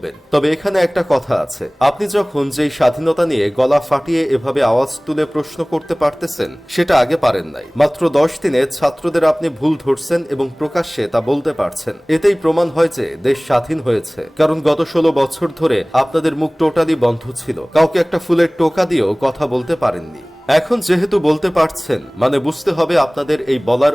বলবেন। তবে এখানে একটা কথা আছে। আপনি যখন যেই স্বাধীনতা নিয়ে গলা ফাটিয়ে এভাবে আওয়াজ তুলে প্রশ্ন করতে পারতেছেন, সেটা আগে পারেন নাই। মাত্র দশ দিনে ছাত্রদের আপনি ভুল ধরছেন এবং প্রকাশ্যে তা বলতে পারছেন। এতেই প্রমাণ হয় যে দেশ স্বাধীন হয়েছে। কারণ গত ষোলো বছর ধরে আপনাদের মুখ টোটালি বন্ধ ছিল। কাউকে একটা ফুলের টোকা দিয়েও কথা বলতে পারেননি। এখন যেহেতু বলতে পারছেন মানে বুঝতে হবে আপনাদের এই বলার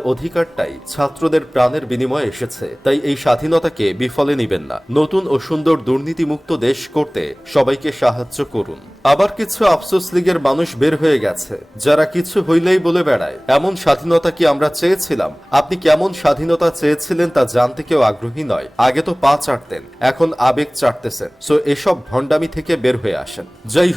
অধিকারটাই ছাত্রদের প্রাণের বিনিময়ে এসেছে, তাই এই স্বাধীনতাকে বিফলে নিবেন না। নতুন ও সুন্দর দুর্নীতিমুক্ত দেশ করতে সবাইকে সাহায্য করুন। আবার কিছু আফসোস লীগের মানুষ বের হয়ে গেছে, যারা কিছু হইলেই বলে বেড়ায়। এমন স্বাধীনতা কি আমরা চেয়েছিলাম? আপনি কেমন স্বাধীনতা চেয়েছিলেন তা জানতে কেউ আগ্রহী নয়। আগে তো পা চাটতেন, এখন আবেগ চাটতেছেন। সো এসব ভণ্ডামি থেকে বের হয়ে আসেন। যাই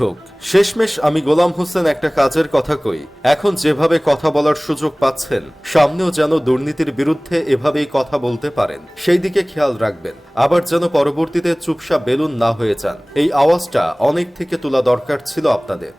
হোক, শেষমেশ আমি গোলাম হোসেন একটা কাজের কথা কই। এখন যেভাবে কথা বলার সুযোগ পাচ্ছেন, সামনেও যেন দুর্নীতির বিরুদ্ধে এভাবেই কথা বলতে পারেন। সেই দিকে খেয়াল রাখবেন। আবার যেন পরবর্তীতে চুপসা বেলুন না হয়ে যান। এই আওয়াজটা অনেক থেকে তোলা দরকার ছিল আপনাদের।